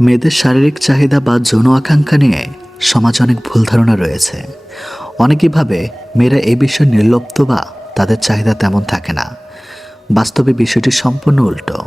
মেয়েদের শারীরিক চাহিদা বা যৌন আকাঙ্ক্ষা নিয়ে সমাজ অনেক ভুল ধারণা রয়েছে। অনেকেই ভাবে মেয়েরা এই বিষয়ে নির্লপ্ত বা তাদের চাহিদা তেমন থাকে না। বাস্তবে বিষয়টি সম্পূর্ণ উল্টো।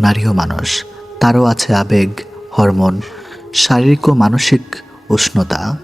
নারীও মানুষ, তারও আছে আবেগ, হরমোন, শারীরিক ও মানসিক উষ্ণতা।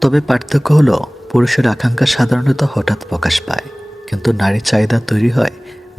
তবে পার্থক্য হলো, পুরুষের আকাঙ্ক্ষা সাধারণত হঠাৎ প্রকাশ পায়। কিন্তু নারীর চাহিদা তৈরি হয়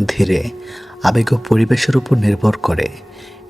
ধীরে। আবেগ ও পরিবেশের উপর নির্ভর করে।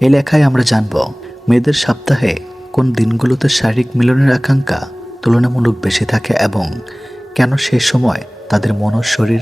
এই লেখায় আমরা জানব, মেয়েদের সপ্তাহে কোন দিনগুলোতে শারীরিক মিলনের আকাঙ্ক্ষা তুলনামূলক বেশি থাকে এবং কেন সেই সময় তাদের মন ও শরীর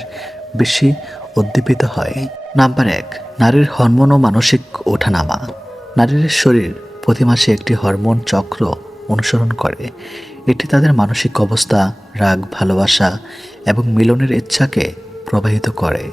বেশি উদ্দীপিত হয়। নাম্বার এক, নারীর হরমোন ও মানসিক ওঠানামা। নারীর শরীর প্রতি মাসে একটি হরমোন চক্র অনুসরণ করে। এটি তাদের মানসিক অবস্থা, রাগ, ভালোবাসা এবং মিলনের ইচ্ছাকে প্রবাহিত করে।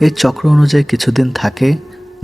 এই চক্র অনুযায়ী কিছুদিন থাকে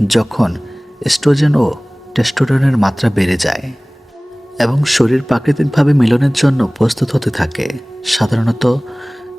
যখন এস্ট্রোজেন ও টেস্টোরনের মাত্রা বেড়ে যায় এবং শরীর প্রাকৃতিকভাবে মিলনের জন্য প্রস্তুত হতে থাকে। সাধারণত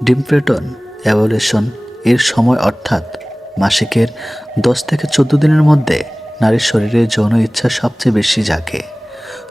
ডিমপ্রেটন অ্যাভোলেশন এর সময় অর্থাৎ মাসিকের দশ থেকে চোদ্দ দিনের মধ্যে নারীর শরীরে যৌন ইচ্ছা সবচেয়ে বেশি জাগে।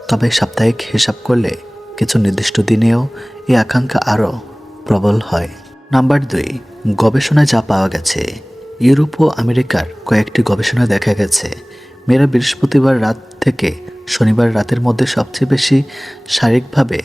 তবে সাপ্তাহিক হিসাব করলে কিছু নির্দিষ্ট দিনেও এই আকাঙ্ক্ষা আরও প্রবল হয়। নাম্বার দুই, গবেষণায় যা পাওয়া গেছে। ইউরোপ ও আমেরিকার কয়েকটি গবেষণায় দেখা গেছে মেয়েরা বৃহস্পতিবার রাত থেকে শনিবার রাতের মধ্যে সবচেয়ে বেশি শারীরিকভাবে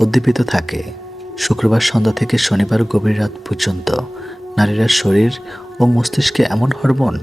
উদ্দীপিত থাকে। শুক্রবার সন্ধ্যা থেকে শনিবার গভীর রাত পর্যন্ত নারীরা শরীর ও মস্তিষ্কে এমন হরমোন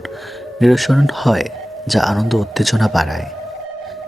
নিরসরণ হয় যা আনন্দ, উত্তেজনা বাড়ায়।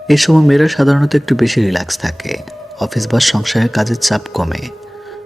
এই সময় মেয়েরা সাধারণত একটু বেশি রিল্যাক্স থাকে। অফিস বা সংসারের কাজের চাপ কমে।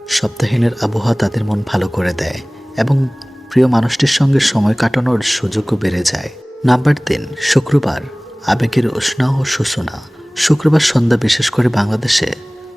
সপ্তাহীনের আবহাওয়া তাদের মন ভালো করে দেয় এবং প্রিয় মানুষটির সঙ্গে সময় কাটানোর সুযোগও বেড়ে যায়। নাম্বার তিন, শুক্রবার। আবেগের উষ্ণা ও সূচনা শুক্রবার সন্ধ্যা বিশেষ করে বাংলাদেশে।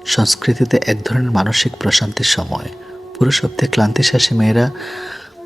সংস্কৃতিতে এক ধরনের মানসিক প্রশান্তির সময়। পুরো সপ্তাহে ক্লান্তি শেষে মেয়েরা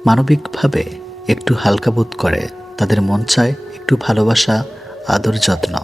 মানবিকভাবে একটু হালকা বোধ করে। তাদের মন চায় একটু ভালোবাসা, আদর যত্ন।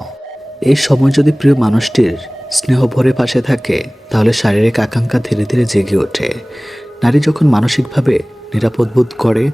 এই সময় যদি প্রিয় মানুষটির স্নেহ ভরে পাশে থাকে, তাহলে শারীরিক আকাঙ্ক্ষা ধীরে ধীরে জেগে ওঠে। নারী যখন মানসিকভাবে নিরাপদ বোধ করে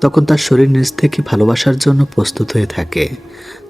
তখন তার শরীর নিজ থেকে ভালোবাসার জন্য প্রস্তুত হয়ে থাকে।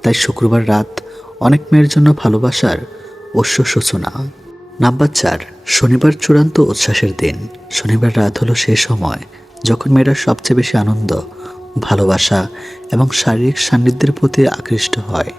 তাই শুক্রবার রাত অনেক মেয়ের জন্য ভালোবাসার অশ্ব সূচনা। নাম্বার চার, শনিবার চূড়ান্ত উচ্ছ্বাসের দিন। শনিবার রাত হলো সে সময় যখন মেয়েরা সবচেয়ে বেশি আনন্দ, ভালোবাসা এবং শারীরিক সান্নিধ্যের প্রতি আকৃষ্ট হয়।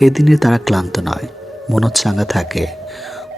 এদিনে তারা ক্লান্ত নয় মনও চাঙ্গা থাকে।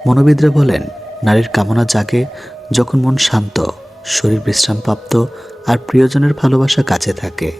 মনোবিদরা বলেন, নারীর কামনা জাগে যখন মন শান্ত, শরীর বিশ্রামপ্রাপ্ত আর প্রিয়জনের ভালোবাসা কাছে থাকে।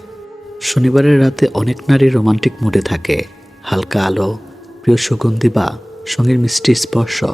শনিবারের রাতে অনেক নারী রোমান্টিক মুডে থাকে। হালকা আলো, প্রিয় সুগন্ধি বা সঙ্গীর মিষ্টি স্পর্শ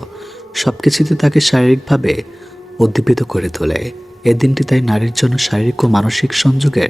সব কিছুতে তাকে শারীরিকভাবে উদ্দীপিত করে তোলে। এ দিনটি তাই নারীর জন্য শারীরিক ও মানসিক সংযোগের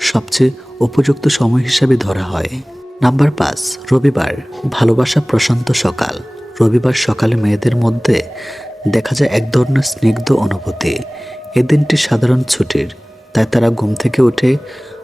সবচেয়ে উপযুক্ত সময় হিসাবে ধরা হয়। নাম্বার পাঁচ, রবিবার, ভালোবাসা প্রশান্ত সকাল। রবিবার সকালে মেয়েদের মধ্যে দেখা যায় এক ধরনের স্নিগ্ধ অনুভূতি। এ দিনটি সাধারণ ছুটির, তাই তারা ঘুম থেকে উঠে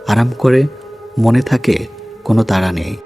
আরাম করে মনে থাকে কোনো তাড়া নেই।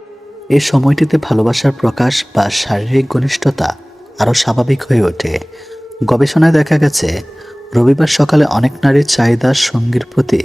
এ সময়টিতে ভালোবাসার প্রকাশ বা শারীরিক ঘনিষ্ঠতা আরও স্বাভাবিক হয়ে ওঠে। গবেষণায় দেখা গেছে, রবিবার সকালে অনেক নারীর চাহিদার সঙ্গীর প্রতি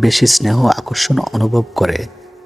বেশি স্নেহ আকর্ষণ অনুভব করে।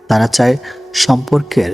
তারা চায় সম্পর্কের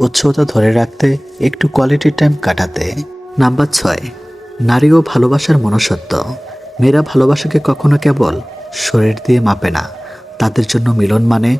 উৎসতা ধরে রাখতে, একটু কোয়ালিটি টাইম কাটাতে। নাম্বার ছয়, নারী ও ভালোবাসার মনুষ্যত্ব। মেয়েরা ভালোবাসাকে কখনো কেবল শরীর দিয়ে মাপে না। তাদের জন্য মিলন মানে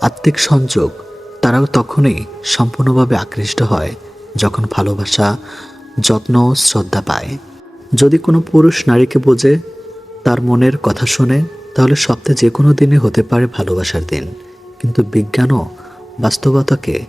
আত্মিক সংযোগ। তারাও তখনই সম্পূর্ণভাবে আকৃষ্ট হয় যখন ভালোবাসা, যত্ন, শ্রদ্ধা পায়। যদি কোনো পুরুষ নারীকে বোঝে, তার মনের কথা শুনে, তাহলে সপ্তাহে যে কোনো দিনে হতে পারে ভালোবাসার দিন। কিন্তু বিজ্ঞান ও বাস্তবতাকে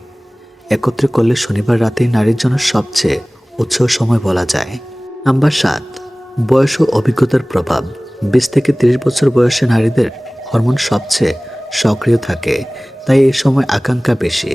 একত্রে করলে শনিবার রাতেই নারীর জন্য সবচেয়ে উৎসব সময় বলা যায়। নাম্বার সাত বয়স ও অভিজ্ঞতার প্রভাব। বিশ থেকে তিরিশ বছর বয়সে নারীদের হরমোন সবচেয়ে সক্রিয় থাকে, তাই এই সময় আকাঙ্ক্ষা বেশি।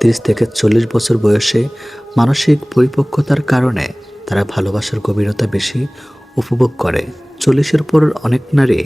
তিরিশ থেকে চল্লিশ বছর বয়সে মানসিক পরিপক্কতার কারণে তারা ভালোবাসার গভীরতা বেশি উপভোগ করে। চল্লিশের পর অনেক নারী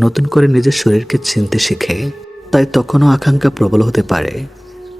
নতুন করে নিজের শরীরকে চিনতে শিখে, তাই তখনও আকাঙ্ক্ষা প্রবল হতে পারে।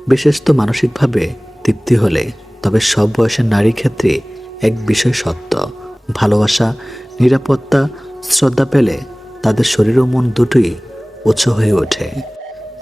বিশেষত মানসিকভাবে তৃপ্তি হলে, তবে সব বয়সের নারী ক্ষেত্রে এক বিষয় সত্য ভালোবাসা, নিরাপত্তা, শ্রদ্ধা পেলে তাদের শরীর ও মন দুটোই উচ্চ হয়ে ওঠে।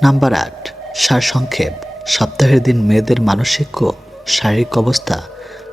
নাম্বার আট, সারসংক্ষেপ। সপ্তাহের দিন মেয়েদের মানসিক ও শারীরিক অবস্থা,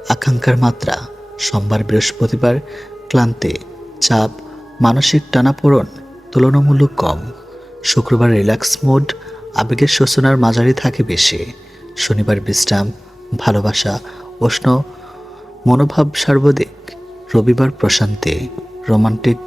আকাঙ্ক্ষার মাত্রা, সোমবার বৃহস্পতিবার ক্লান্তি, চাপ, মানসিক টানাপোড়ন তুলনামূলক কম। শুক্রবার রিল্যাক্স মুড, আবেগের শোষণার মাঝারি থাকে বেশি। শনিবার বিশ্রাম, ভালোবাসা, উষ্ণ, মনোভাব সার্বদিক রবিবার প্রশান্তি রোমান্টিক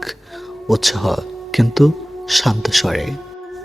উৎসাহ কিন্তু শান্ত স্বরে।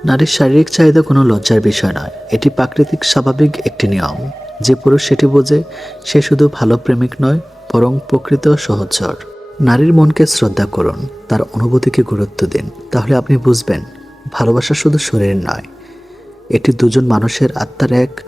নারীর শারীরিক চাহিদা কোনো লজ্জার বিষয় নয়। এটি প্রাকৃতিক স্বাভাবিক একটি নিয়ম। যে পুরুষ সেটি বোঝে, সে শুধু ভালো প্রেমিক নয়, বরং প্রকৃত সহচর। নারীর মনকে শ্রদ্ধা করুন, তার অনুভূতিকে গুরুত্ব দিন। তাহলে আপনি বুঝবেন, ভালোবাসা শুধু শরীর নয়, এটি দুজন মানুষের আত্মার এক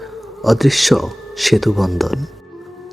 অদৃশ্য সেতুবন্ধন।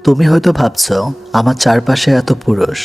তুমি হয়তো ভাবছ, আমার চারপাশে এত পুরুষ,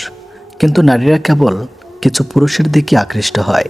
কিন্তু নারীরা কেবল কিছু পুরুষের দিকে আকৃষ্ট হয়।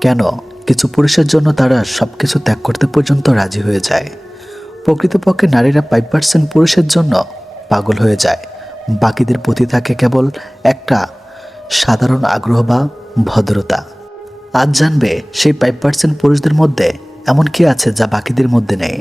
কেন? কিছু পুরুষের জন্য তারা সব কিছু ত্যাগ করতে পর্যন্ত রাজি হয়ে যায়। প্রকৃতপক্ষে নারীরা ফাইভ পার্সেন্ট পুরুষের জন্য পাগল হয়ে যায়। বাকিদের প্রতি থাকে কেবল একটা সাধারণ আগ্রহ বা ভদ্রতা। আজ জানবে সেই ফাইভ পার্সেন্ট পুরুষদের মধ্যে এমন কি আছে যা বাকিদের মধ্যে নেই,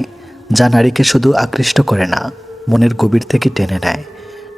যা নারীকে শুধু আকৃষ্ট করে না। মনের গভীর থেকে টেনে নেয়।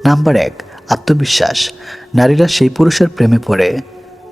নাম্বার এক, আত্মবিশ্বাস। নারীরা সেই পুরুষের প্রেমে পড়ে,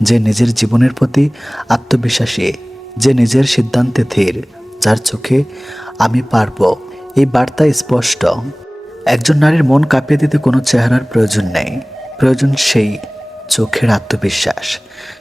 যে নিজের জীবনের প্রতি আত্মবিশ্বাসী, যে নিজের সিদ্ধান্তে ধীর, যার চোখে আমি পারব। এই বার্তা স্পষ্ট। একজন নারীর মন কাঁপিয়ে দিতে কোনো চেহারার প্রয়োজন নেই। প্রয়োজন সেই চোখের আত্মবিশ্বাস,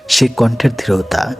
সেই কণ্ঠের দৃঢ়তা।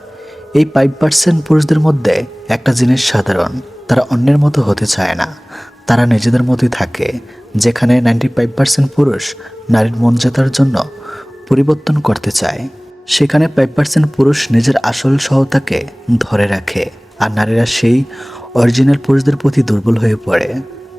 এই ফাইভ পার্সেন্ট পুরুষদের মধ্যে একটা জিনিস সাধারণ, তারা অন্যের মতো হতে চায় না। তারা নিজেদের মতোই থাকে, যেখানে নাইনটি ফাইভ পার্সেন্ট পুরুষ নারীর মন জেতার জন্য পরিবর্তন করতে চায়। সেখানে ফাইভ পার্সেন্ট পুরুষ নিজের আসল সহতাকে ধরে রাখে, আর নারীরা সেই অরিজিনাল পুরুষদের প্রতি দুর্বল হয়ে পড়ে।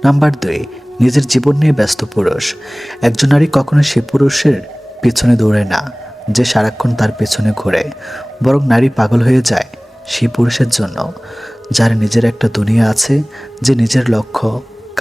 নাম্বার দুই, নিজের জীবন নিয়ে ব্যস্ত পুরুষ। একজন নারী কখনো সে পুরুষের পেছনে দৌড়ে না, যে সারাক্ষণ তার পেছনে ঘোরে। বরং নারী পাগল হয়ে যায় সেই পুরুষের জন্য, যার নিজের একটা দুনিয়া আছে, যে নিজের লক্ষ্য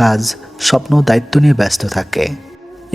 কাজ, স্বপ্ন, দায়িত্ব নিয়ে ব্যস্ত থাকে।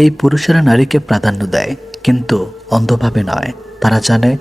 এই পুরুষেরা নারীকে প্রাধান্য দেয়, কিন্তু অন্ধভাবে নয়। তারা জানে,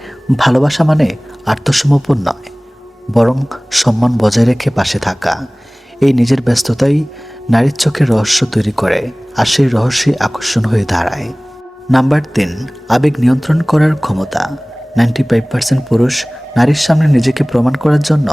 ভালোবাসা মানে আত্মসমর্পণ নয়, বরং সম্মান বজায় রেখে পাশে থাকা। এই নিজের ব্যস্ততাই নারীর চোখে রহস্য তৈরি করে, আর সেই রহস্যই আকর্ষণ হয়ে দাঁড়ায়। নাম্বার তিন, আবেগ নিয়ন্ত্রণ করার ক্ষমতা। নাইনটি ফাইভ পার্সেন্ট পুরুষ নারীর সামনে নিজেকে প্রমাণ করার জন্য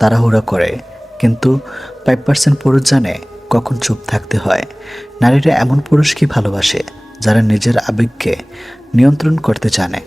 তাড়াহুড়া করে, কিন্তু ফাইভ পার্সেন্ট পুরুষ জানে কখন চুপ থাকতে হয়। নারীরা এমন পুরুষকে ভালোবাসে, যারা নিজের আবেগকে নিয়ন্ত্রণ করতে জানে?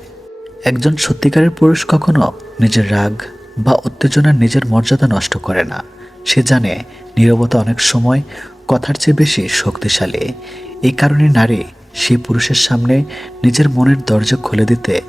একজন সত্যিকারের পুরুষ কখনো নিজের রাগ বা উত্তেজনার নিজের মর্যাদা নষ্ট করে না। সে জানে নীরবতা অনেক সময় কথার চেয়ে বেশি শক্তিশালী। এই কারণে নারী সেই পুরুষের সামনে নিজের মনের দরজা খুলে দিতে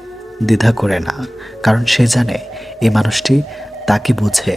দ্বিধা করে না। কারণ সে জানে এই মানুষটি তাকে বুঝে।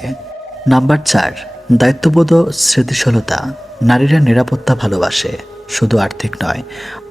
নাম্বার চার, দায়িত্ববোধ স্মৃতিশীলতা। নারীরা নিরাপত্তা ভালোবাসে, শুধু আর্থিক নয়,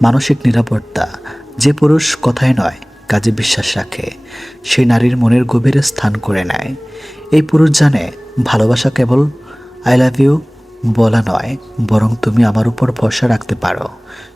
মানসিক নিরাপত্তা। যে পুরুষ কথায় নয়, কাজে বিশ্বাস রাখে, সেই নারীর মনের গভীরে স্থান করে নেয়। এই পুরুষ জানে, ভালোবাসা কেবল আই লাভ ইউ বলা নয়, বরং তুমি আমার উপর ভরসা রাখতে পারো,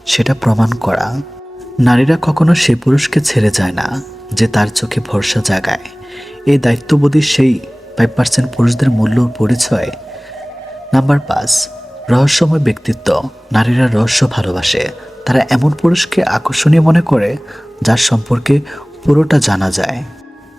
সেটা প্রমাণ করা। নারীরা কখনো সে পুরুষকে ছেড়ে যায় না, যে তার চোখে ভরসা জাগায়। এই দায়িত্ববোধী সেই ফাইভ পার্সেন্ট পুরুষদের মূল্য পরিচয়। নাম্বার পাঁচ রহস্যময় ব্যক্তিত্ব। নারীরা রহস্য ভালোবাসে। তারা এমন পুরুষকে আকর্ষণীয় মনে করে, যার সম্পর্কে পুরোটা জানা যায়।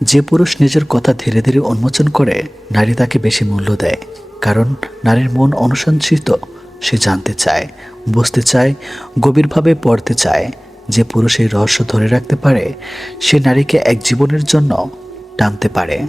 যে পুরুষ নিজের কথা ধীরে ধীরে উন্মোচন করে, নারী তাকে বেশি মূল্য দেয়। কারণ নারীর মন অনুসঞ্চিত সে জানতে চায়, বুঝতে চায়, গভীরভাবে পড়তে চায়। যে পুরুষ এই রহস্য ধরে রাখতে পারে, সে নারীকে এক জীবনের জন্য টানতে পারে।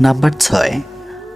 নাম্বার ছয়,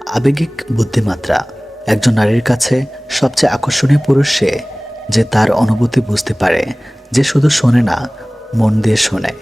আবেগিক বুদ্ধিমাত্রা একজন নারীর কাছে সবচেয়ে আকর্ষণীয় পুরুষ সে, যে তার অনুভূতি বুঝতে পারে, যে শুধু শোনে না, মন দিয়ে শোনে।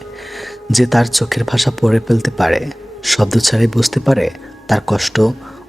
যে তার চোখের ভাষা পড়ে ফেলতে পারে, শব্দ ছাড়াই বুঝতে পারে তার কষ্ট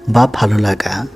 বা ভালো লাগা।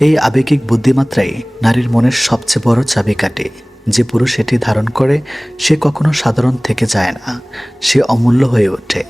এই আবেগিক বুদ্ধিমাত্রাই নারীর মনের সবচেয়ে বড় চাবিকাঠি। যে পুরুষ এটি ধারণ করে, সে কখনো সাধারণ থেকে যায় না, সে অমূল্য হয়ে ওঠে।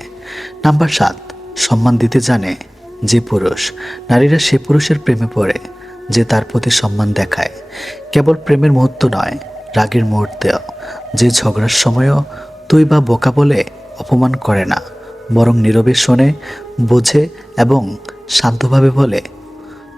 নাম্বার সাত, সম্মান দিতে জানে যে পুরুষ। নারীরা সে পুরুষের প্রেমে পড়ে যে তার প্রতি সম্মান দেখায়। কেবল প্রেমের মুহূর্ত নয়, রাগের মুহূর্তেও। যে ঝগড়ার সময়ও তুই বা বোকা বলে অপমান করে না, বরং নীরবে শোনে, বোঝে এবং শান্তভাবে বলে,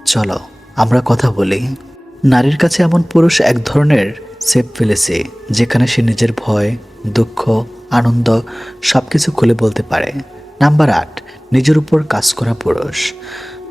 চলো, আমরা কথা বলি। নারীর কাছে এমন পুরুষ এক ধরনের সেফ ফেলেছে, যেখানে সে নিজের ভয়, দুঃখ, আনন্দ সব কিছু খুলে বলতে পারে। নাম্বার আট, নিজের উপর কাজ করা পুরুষ।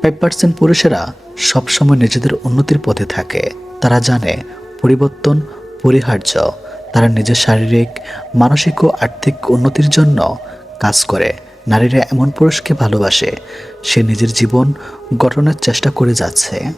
ফাইভ পার্সেন্ট পুরুষেরা সবসময় নিজেদের উন্নতির পথে থাকে। তারা জানে পরিবর্তন, পরিহার্য। তারা নিজের শারীরিক, মানসিক ও আর্থিক উন্নতির জন্য কাজ করে। নারীরা এমন পুরুষকে ভালোবাসে, সে নিজের জীবন গঠনের চেষ্টা করে যাচ্ছে।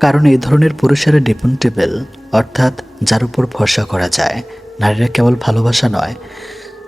কারণ এই ধরনের পুরুষেরা ডিপেন্ডেবল, অর্থাৎ যার উপর ভরসা করা যায়। নারীরা কেবল ভালোবাসা নয়,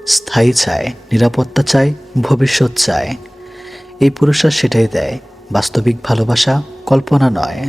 স্থায়ী চায়, নিরাপত্তা চায়, ভবিষ্যৎ চায়। এই পুরুষরা সেটাই দেয় বাস্তবিক ভালোবাসা কল্পনা নয়।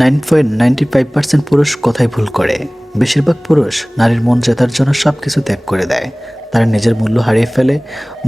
Nine point ninety five percent পুরুষ কোথায় ভুল করে। বেশিরভাগ পুরুষ নারীর মন জেতার জন্য সব কিছু ত্যাগ করে দেয়। তারা নিজের মূল্য হারিয়ে ফেলে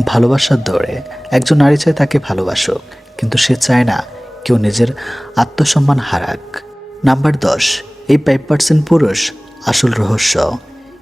ভালোবাসার দৌড়ে। একজন নারী চায় তাকে ভালোবাসুক, কিন্তু সে চায় না কেউ নিজের আত্মসম্মান হারাক। নাম্বার দশ, এই ফাইভ পার্সেন্ট পুরুষ আসল রহস্য।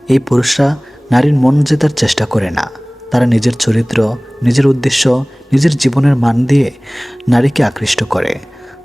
এই পুরুষরা নারীর মন জেতার চেষ্টা করে না। তারা নিজের চরিত্র, নিজের উদ্দেশ্য, নিজের জীবনের মান দিয়ে নারীকে আকৃষ্ট করে।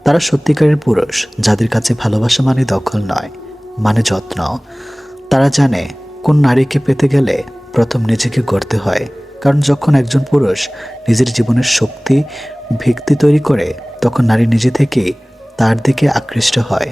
তারা সত্যিকারের পুরুষ, যাদের কাছে ভালোবাসা মানে দখল নয় মানে যত্ন। তারা জানে কোন নারীকে পেতে গেলে প্রথম নিজেকে গড়তে হয়, কারণ যখন একজন পুরুষ নিজের জীবনের শক্তি, ভিত্তি তৈরি করে, তখন নারী নিজে থেকেই তার দিকে আকৃষ্ট হয়।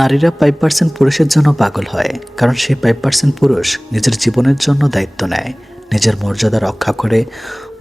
নারীরা ফাইভ পার্সেন্ট পুরুষের জন্য পাগল হয়, কারণ সেই ফাইভ পার্সেন্ট পুরুষ নিজের জীবনের জন্য দায়িত্ব নেয়। নিজের মর্যাদা রক্ষা করে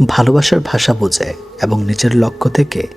ভালোবাসার ভাষা বোঝে এবং নিজের লক্ষ্য থেকে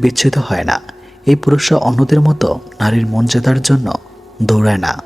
বিচ্ছিত হয় না। এই পুরুষরা অন্যদের মতো নারীর জেতার জন্য দৌড়ায় না।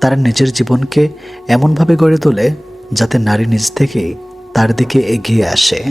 তারা নিজের জীবনকে এমনভাবে গড়ে তোলে যাতে নারী নিজ থেকেই তার দিকে এগিয়ে আসে।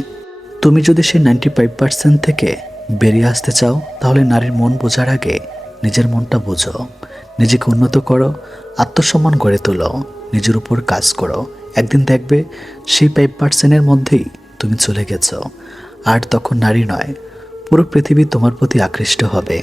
তুমি যদি সেই নাইনটি ফাইভ পার্সেন্ট থেকে বেরিয়ে আসতে চাও, তাহলে নারীর মন বোঝার আগে নিজের মনটা বোঝো। নিজেকে উন্নত করো, আত্মসম্মান গড়ে তোলো, নিজের উপর কাজ করো। একদিন দেখবে সেই ফাইভ পার্সেন্টের মধ্যেই তুমি চলে গেছো। আর তখন নারী নয়, পুরো পৃথিবী তোমার প্রতি আকৃষ্ট হবে।